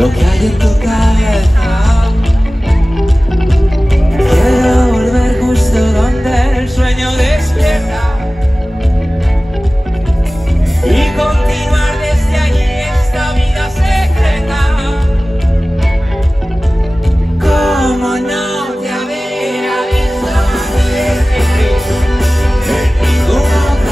Não quero tocar.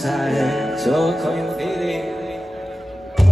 pensare sotto gli infili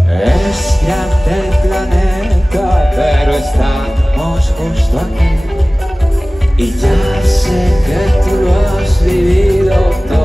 Esca del planeta, pero estamos justo aquí Y ya sé que tú lo has vivido